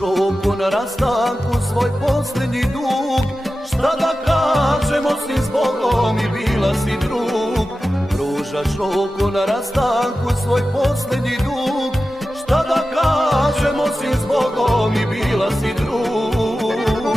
ruku na rastanku svoj posljednji dug. Šta da kažemo si s Bogom i bila si drug? Pružaš ruku na rastanku svoj posljednji dug. Šta da kažemo si s Bogom i bila si drug?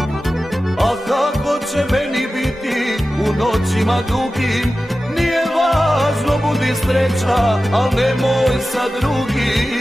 A kako će meni biti u noćima dugim? Nije važno budi sreća, al nemoj sa drugim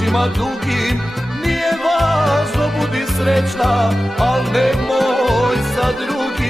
noćima dugim. Nije važno budi srećna, al nemoj sa drugim.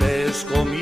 Teško mi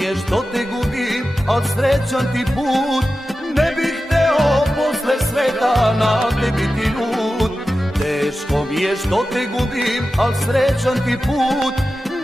te gubim, al srećan ti put Teško mi je što te gubim, al srećan ti put.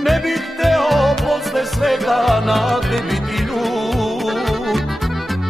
Ne bih hteo posle svega na tebi ti ljud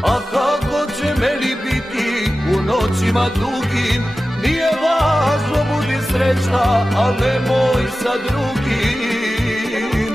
A kako će meni biti u noćima dugim? Nije važno budi srećna, al nemoj sa drugim.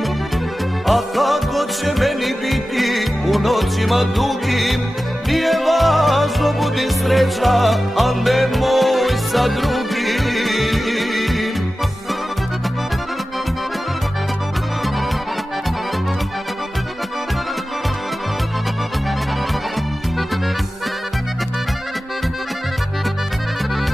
A kako će meni biti u noćima dugim? Nije važno budi sreća, a nemoj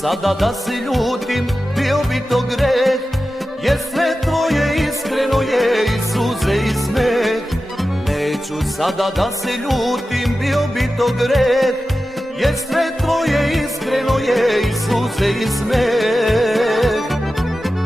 sada da se ljutim, bio bi to greh Jer sve tvoje iskreno je i suze i smeh. Neću sada da se ljutim, bio bi to greh Jer sve tvoje iskreno je i suze i smeh.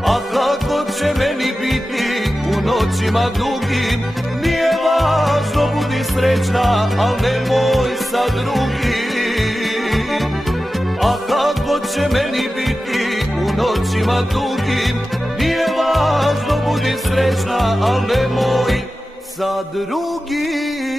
A kako će meni biti u noćima dugim Nije važno budi srećna, al nemoj sa drugim će meni biti u noćima dugim. Nije važno budi srećna, al nemoj sa drugim